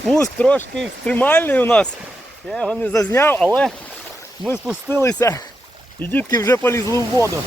Спуск трошки екстремальний у нас. Я його не зазняв, але ми спустилися і дітки вже полізли в воду.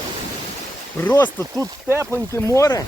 Просто тут тепленьке море.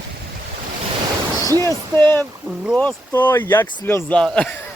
Чисте, просто як сльоза.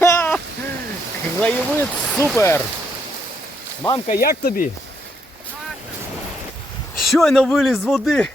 Краєвид супер. Мамка, як тобі? Щойно виліз з води.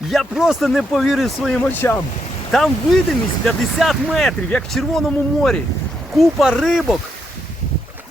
Я просто не повірив своїм очам. Там видимість 50 метрів, як в Червоному морі. Купа рибок.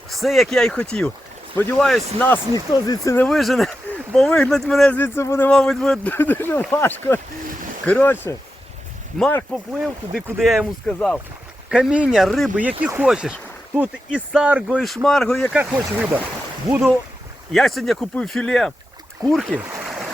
Все як я й хотів. Сподіваюсь, нас ніхто звідси не вижене, бо вигнати мене звідси буде, мабуть, буде дуже важко. Коротше, Марк поплив туди, куди я йому сказав. Каміння, риби, які хочеш. Тут і сарго, і шмарго, яка хочеш риба. Буду. Я сьогодні купив філе курки.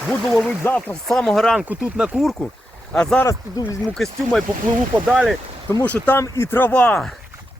Буду ловити завтра з самого ранку тут на курку. А зараз піду візьму костюма і попливу подалі, тому що там і трава.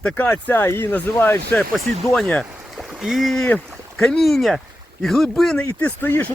Така ця, її називають ще Посейдонія. І каміння, і глибини, і ти стоїш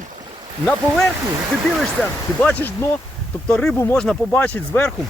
на поверхні, і ти дивишся, ти бачиш дно, тобто рибу можна побачити зверху.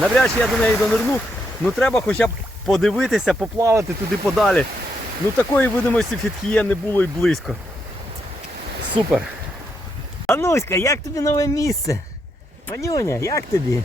Навряд чи я до неї донирну, ну треба хоча б подивитися, поплавати туди подалі. Ну такої видимості фітхіє не було і близько. Супер. Ануська, як тобі нове місце? Манюня, як тобі?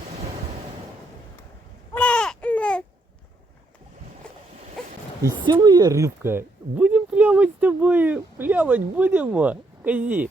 І все моя рибка. Будемо плавати з тобою. Плавати будемо. Казі.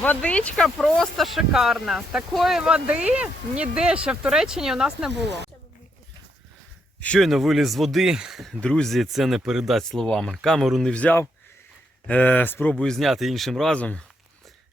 Водичка просто шикарна. Такої води ніде ще в Туреччині у нас не було. Щойно виліз з води. Друзі, це не передать словами. Камеру не взяв. Е, спробую зняти іншим разом.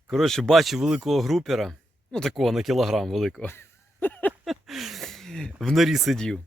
Коротше, бачу великого групера. Ну, такого на кілограм великого. В норі сидів.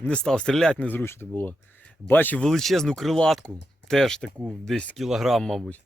Не став стріляти, незручно було. Бачив величезну крилатку, теж таку десь кілограм, мабуть.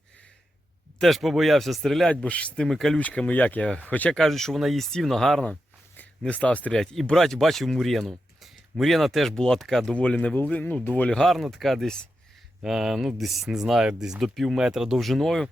Теж побоявся стріляти, бо ж з тими колючками, як я. Хоча кажуть, що вона їстівна, гарна, не став стріляти. І брать бачив мурену. Мурена теж була така доволі невели... ну, доволі гарна, така десь, е, ну, десь, не знаю, десь до пів метра довжиною.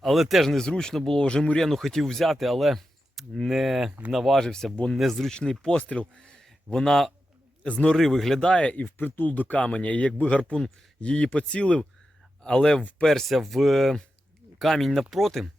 Але теж незручно було. Вже Мурену хотів взяти, але не наважився, бо незручний постріл. Вона з нори виглядає і впритул до каменя. І якби гарпун її поцілив, але вперся в камінь навпроти,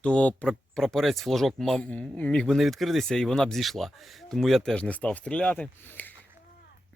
то прапорець флажок міг би не відкритися і вона б зійшла. Тому я теж не став стріляти.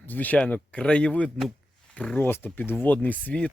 Звичайно, краєвид, ну просто підводний світ.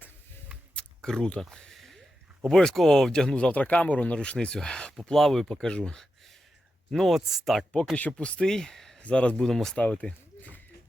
Круто. Обов'язково вдягну завтра камеру на рушницю, поплаваю, покажу. Ну, от так, поки що пустий. Зараз будемо ставити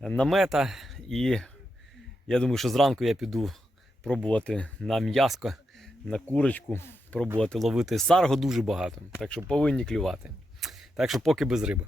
намета. І я думаю, що зранку я піду пробувати на м'яско, на курочку, пробувати ловити сарго дуже багато. Так що повинні клювати. Так що поки без риби.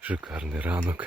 Шикарний ранок.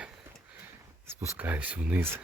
Спускаюсь вниз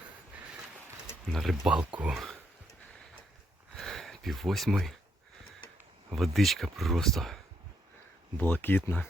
на рибалку. Пів восьмої. Водичка просто блакитна.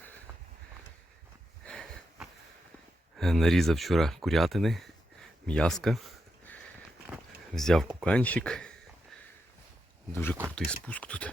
Е, Нарізав вчора курятини, м'яска. Взяв куканчик. Дуже крутий спуск тут.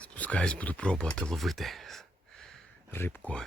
Спускаюсь, буду пробувати ловити рибку.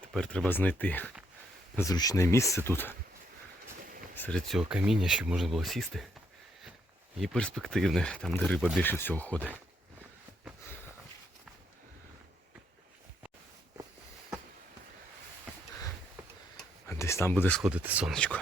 Тепер треба знайти зручне місце тут. Серед цього каміння, щоб можна було сісти. І перспективне, там де риба більше всього ходить. Десь там буде сходити сонечко.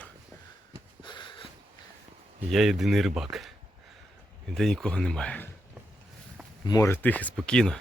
Я єдиний рибак. Ніде нікого немає. Море тихе, спокійно.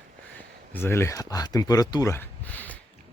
Взагалі, а температура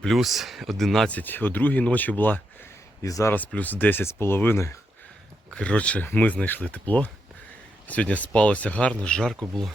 плюс 11 о другій ночі була. І зараз плюс 10 з половиною. Коротше, ми знайшли тепло. Сьогодні спалося гарно, жарко було.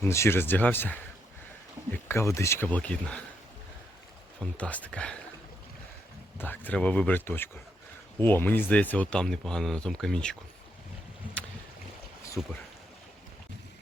Вночі роздягався. Яка водичка блакитна. Фантастика. Так, треба вибрати точку. О, мені здається, от там непогано на тому камінчику. Супер.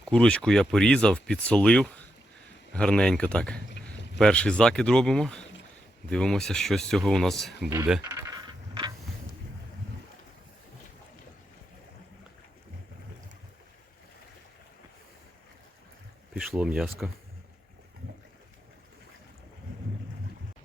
Курочку я порізав, підсолив. Гарненько так. Перший закид робимо. Дивимося, що з цього у нас буде. Пішло м'яско.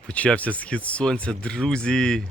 Почався схід сонця, друзі.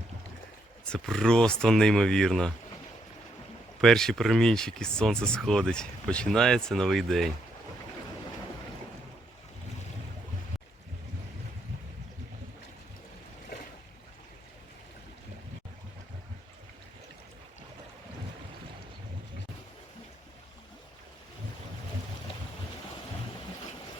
Це просто неймовірно. Перші промінчики сонце сходить. Починається новий день.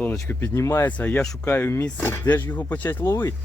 Сонечко піднімається, а я шукаю місце, де ж його почати ловити.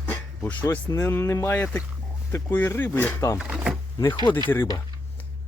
Бо щось не, немає так, такої риби, як там. Не ходить риба.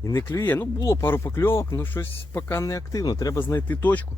І не клює. Ну, було пару покльовок, ну щось поки не активно. Треба знайти точку,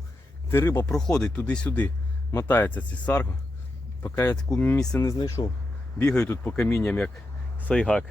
де риба проходить туди-сюди. Мотається цей сарго. Поки я таке місце не знайшов. Бігаю тут по камінням, як сайгак.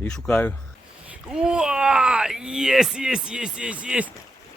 І шукаю. Уа! Єс, єс, єс, єс, єс!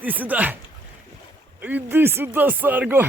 Іди сюди! Іди сюди, Сарго!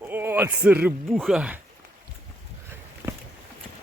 О, це рибуха!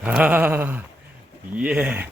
А, Є!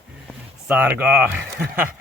Сарго!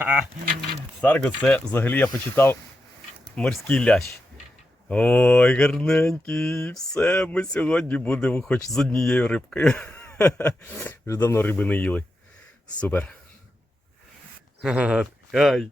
Сарго це взагалі я почитав морський лящ. Ой, гарненький! Все, ми сьогодні будемо хоч з однією рибкою. Вже давно риби не їли. Супер. Ай!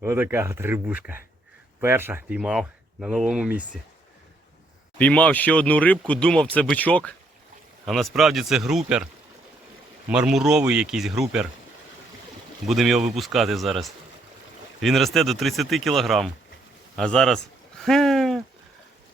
Отака от рибушка. Перша піймав на новому місці. Піймав ще одну рибку, думав це бичок, а насправді це групер. Мармуровий якийсь групер. Будемо його випускати зараз. Він росте до 30 кг. А зараз хе,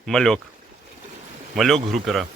мальок. Мальок групера.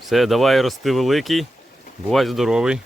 Все, давай рости великий. Бувай здоровий.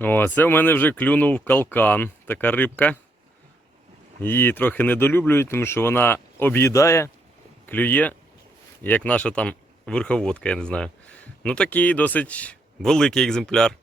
О, це в мене вже клюнув калкан, така рибка. Її трохи недолюблюють, тому що вона об'їдає, клює, як наша там верховодка, я не знаю. Ну такий досить великий екземпляр.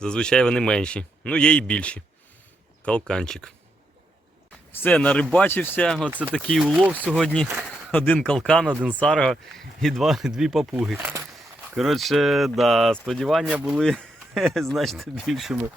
Зазвичай вони менші. Ну, є і більші. Калканчик. Все, нарибачився. Оце такий улов сьогодні. Один калкан, один сарго і два, дві папуги. Коротше, да, сподівання були значно більшими.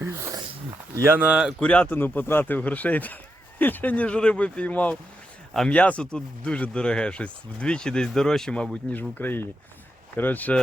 Я на курятину потратив грошей більше, ніж риби піймав. А м'ясо тут дуже дороге, щось вдвічі десь дорожче, мабуть, ніж в Україні. Коротше,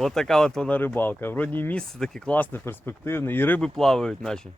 отака от вона рибалка. Вроді місце таке класне, перспективне, і риби плавають, наче.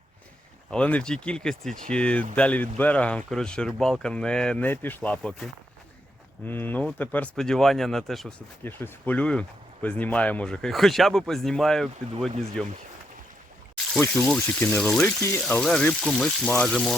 Але не в тій кількості чи далі від берега. Коротше, рибалка не, не пішла поки. Ну, тепер сподівання на те, що все-таки щось вполюю, познімаю, може. Хоча б познімаю підводні зйомки. Хоч уловчики невеликі, але рибку ми смажимо.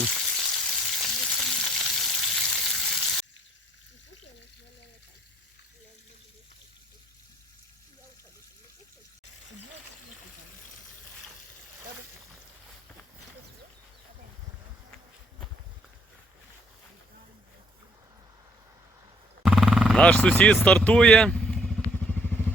Наш сусід стартує.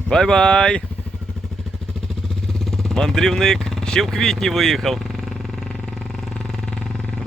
Бай-бай! Мандрівник ще в квітні виїхав.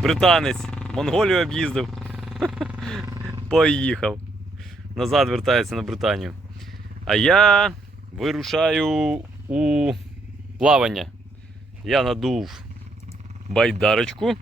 Британець. Монголію об'їздив. Поїхав. Назад вертається на Британію. А я вирушаю у плавання. Я надув байдарочку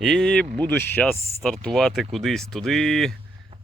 і буду зараз стартувати кудись туди,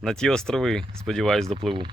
на ті острови. Сподіваюсь, допливу.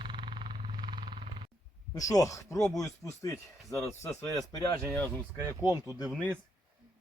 Ну що, пробую спустити зараз все своє спорядження разом з каяком туди вниз.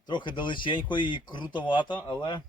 Трохи далеченько і крутовато, але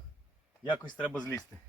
якось треба злізти.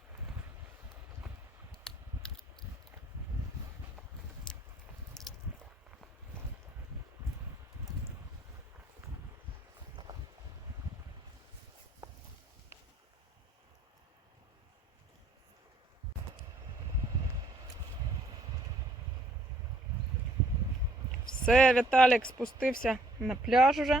Все, Віталік спустився на пляж уже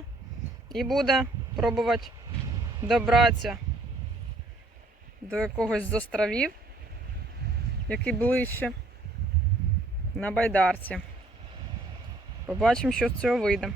і буде пробувати добратися до якогось з островів. який ближче. На байдарці. Побачимо, що з цього вийде.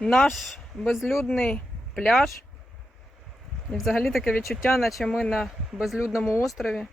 Наш безлюдний пляж. І взагалі таке відчуття, наче ми на безлюдному острові.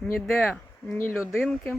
Ніде ні людинки.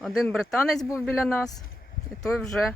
Один британець був біля нас, і той вже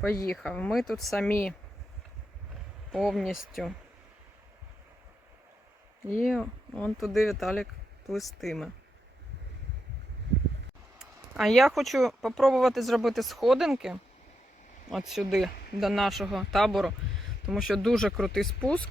поїхав. Ми тут самі повністю. І он туди Віталік плистиме. А я хочу попробувати зробити сходинки от сюди, до нашого табору, тому що дуже крутий спуск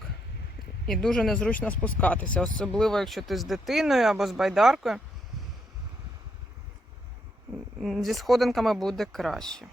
і дуже незручно спускатися, особливо якщо ти з дитиною або з байдаркою. Зі сходинками буде краще.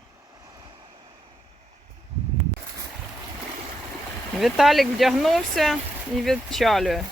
Віталік вдягнувся і відчалює.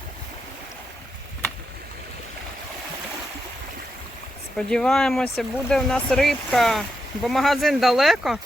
Сподіваємося, буде в нас рибка, бо магазин далеко.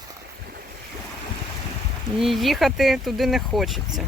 І їхати туди не хочеться.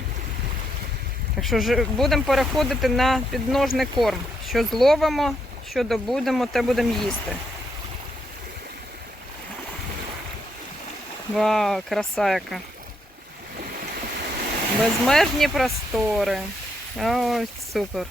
Так що будемо переходити на підножний корм. Що зловимо, що добудемо, те будемо їсти. Вау, краса. Безмежні простори. Ой, супер.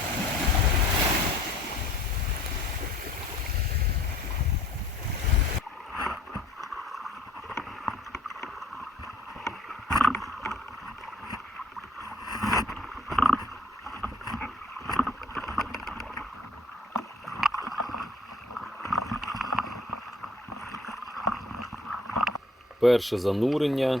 Перше занурення,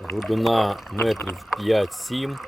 глибина метрів 5-7.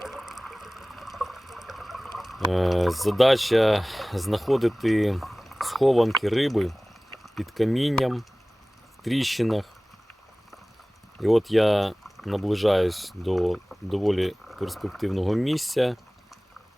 Е, Задача знаходити схованки риби під камінням, в тріщинах. І от я наближаюсь до доволі перспективного місця,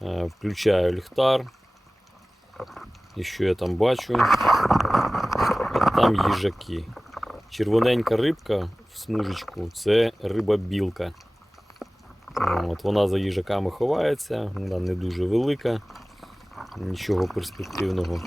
е, включаю ліхтар. І що я там бачу? А там їжаки. Червоненька рибка в смужечку це риба білка. От, вона за їжаками ховається, вона не дуже велика, нічого перспективного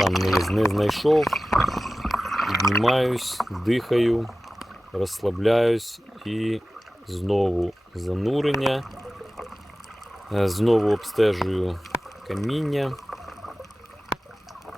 там не, не знайшов. Піднімаюсь, дихаю, розслабляюсь і знову занурення. Е, Знову обстежую каміння,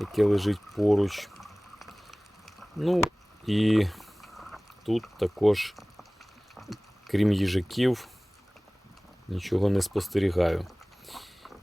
яке лежить поруч. Ну і тут також, крім їжаків, нічого не спостерігаю.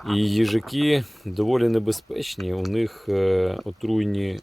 І їжаки доволі небезпечні, у них е, отруйні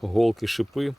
голки шипи.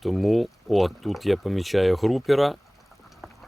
Тому, о, тут я помічаю групера,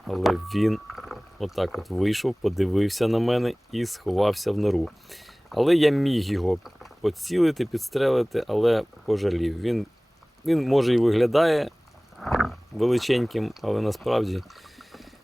але він отак от вийшов, подивився на мене і сховався в нору. Але я міг його поцілити, підстрелити, але пожалів. Він він може і виглядає величеньким, але насправді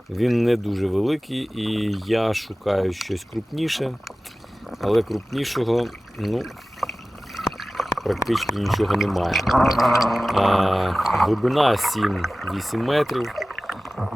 він не дуже великий і я шукаю щось крупніше, але крупнішого ну, практично нічого немає. А, глибина 7-8 метрів,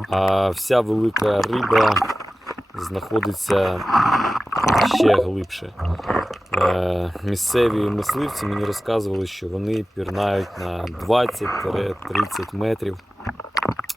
а вся велика риба знаходиться ще глибше. Е, місцеві мисливці мені розказували, що вони пірнають на 20-30 метрів.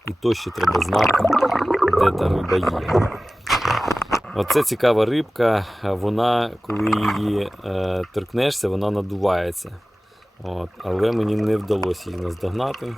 І то ще треба знати, де та риба є. Оце цікава рибка, вона, коли її е, торкнешся, вона надувається. От, але мені не вдалося її наздогнати.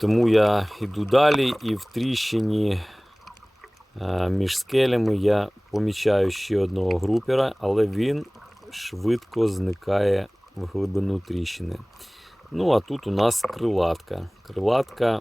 Тому я йду далі і в тріщині між скелями я помічаю ще одного групера, але він швидко зникає в глибину тріщини. Ну, а тут у нас крилатка. Крилатка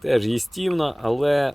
теж їстівна, але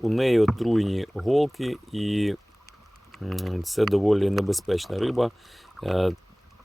у неї отруйні голки, і це доволі небезпечна риба. Е,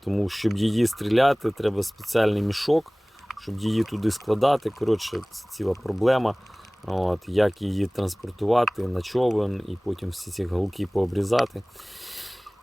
Тому, щоб її стріляти, треба спеціальний мішок, щоб її туди складати. Коротше, це ціла проблема. От, як її транспортувати на човен і потім всі ці голки пообрізати.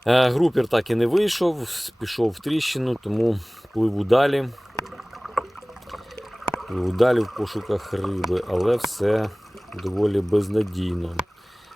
Е, Групір так і не вийшов, пішов в тріщину, тому пливу далі. Пливу далі в пошуках риби, але все доволі безнадійно.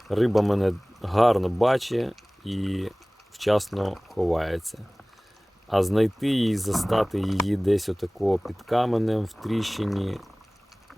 Риба мене гарно бачить і вчасно ховається. А знайти її, застати її десь отакого під каменем в тріщині,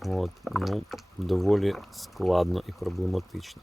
от, ну, доволі складно і проблематично.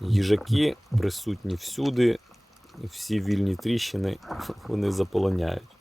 Їжаки присутні всюди, всі вільні тріщини вони заполоняють.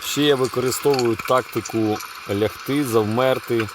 Ще я використовую тактику лягти, завмерти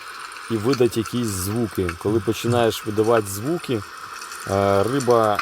і видати якісь звуки. Коли починаєш видавати звуки, е, риба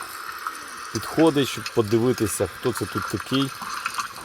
підходить, щоб подивитися, хто це тут такий,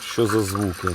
що за звуки.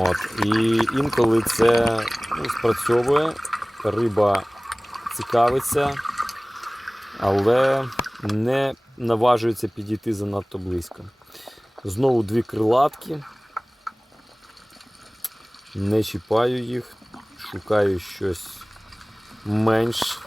От. І інколи це ну, спрацьовує, риба цікавиться, але не наважується підійти занадто близько. Знову дві крилатки. Не чіпаю їх, шукаю щось менш,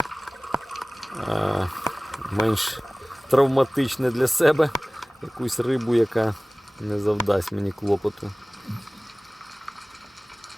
менш травматичне для себе, якусь рибу, яка не завдасть мені клопоту.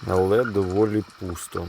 Але доволі пусто.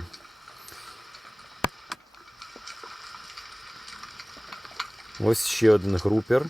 Ось ще один групер.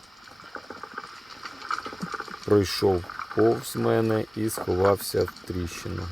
Пройшов повз мене і сховався в тріщину.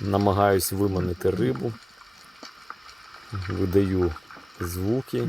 Намагаюсь виманити рибу, видаю звуки,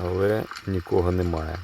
але нікого немає.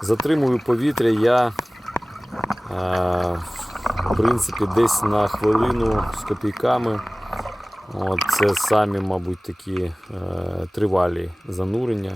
Затримую повітря я, а, в принципі, десь на хвилину з копійками. От, це самі, мабуть, такі е, тривалі занурення.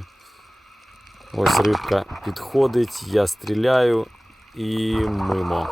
Ось рибка підходить, я стріляю і мимо.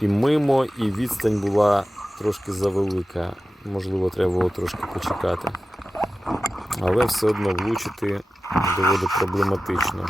І мимо, і відстань була трошки завелика. Можливо, треба було трошки почекати. Але все одно влучити доволі проблематично.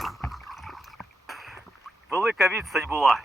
Відстань була.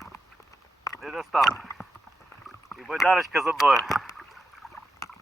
Не достав. І байдарочка за мною.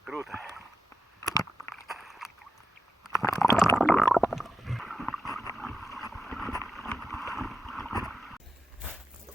Круто.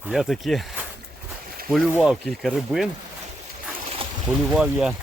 Я таки полював кілька рибин. Полював я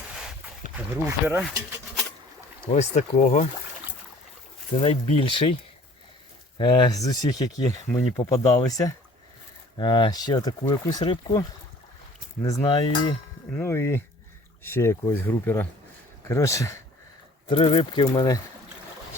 групера. Ось такого. Це найбільший е, з усіх, які мені попадалися. Ще таку якусь рибку. Не знаю її. Ну і ще якогось групера. Коротше, три рибки в мене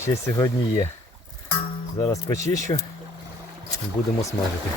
ще сьогодні є. Зараз почищу. Будемо смажити.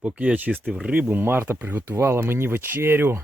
Поки я чистив рибу, Марта приготувала мені вечерю.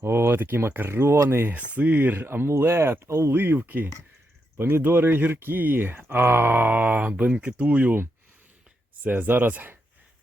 О, такі макарони, сир, омлет, оливки, помідори гіркі. А, бенкетую. Все, зараз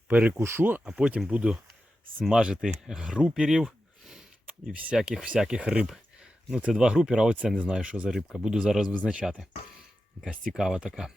перекушу, а потім буду смажити груперів і всяких всяких риб. Ну, це два групера, а оце не знаю, що за рибка. Буду зараз визначати. Якась цікава така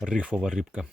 рифова рибка.